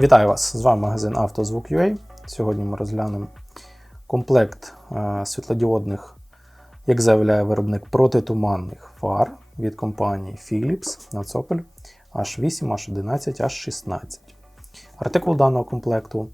Вітаю вас! З вами магазин «Автозвук.UA». Сьогодні ми розглянемо комплект е, світлодіодних, як заявляє виробник, протитуманних фар від компанії Philips на цоколь H8, H11, H16. Артикул даного комплекту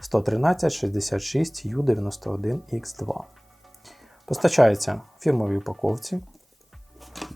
113 66 U91X2. Постачається в фірмовій упаковці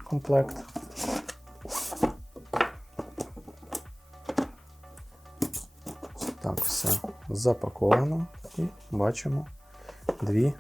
комплект. Так, все запаковано і бачимо дві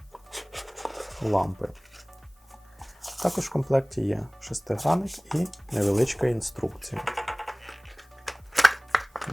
лампи. Також в комплекті є шестигранник і невеличка інструкція.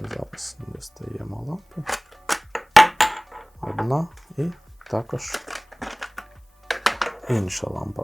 Зараз достаємо лампу. Одна і також інша лампа.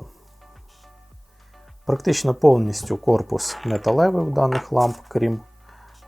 Практично повністю корпус металевий у даних ламп, крім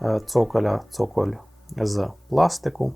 е, цоколя, цоколь з пластику.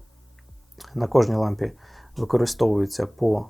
На кожній лампі використовується по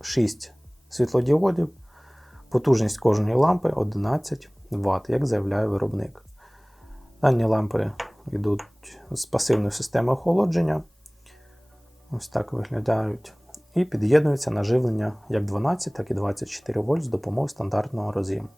6 світлодіодів. Потужність кожної лампи 11 Вт, як заявляє виробник. Дані лампи йдуть з пасивною системою охолодження. Ось так виглядають. І під'єднуються на живлення як 12, так і 24 вольт з допомогою стандартного роз'єму.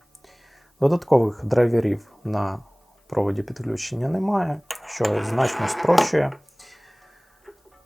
Додаткових драйверів на проводі підключення немає, що значно спрощує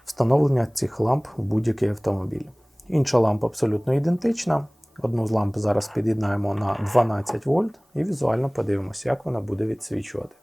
встановлення цих ламп в будь-який автомобіль. Інша лампа абсолютно ідентична. Одну з ламп зараз під'єднаємо на 12 вольт і візуально подивимося, як вона буде відсвічувати.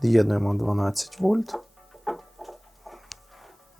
Під'єднуємо 12 вольт.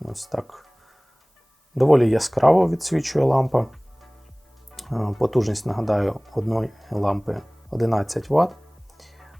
Ось так. Доволі яскраво відсвічує лампа. Е, Потужність, нагадаю, одної лампи 11 Вт.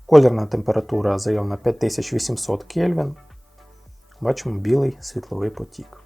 Колірна температура заявлена 5800 Кельвін. Бачимо білий світловий потік.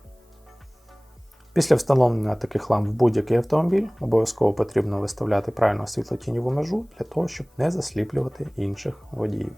Після встановлення таких ламп в будь-який автомобіль обов'язково потрібно виставляти правильну світлотіньову межу для того, щоб не засліплювати інших водіїв.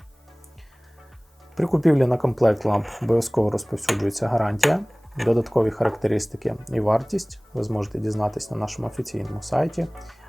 При купівлі на комплект ламп обов'язково розповсюджується гарантія, додаткові характеристики і вартість ви зможете дізнатися на нашому офіційному сайті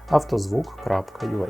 автозвук.ua.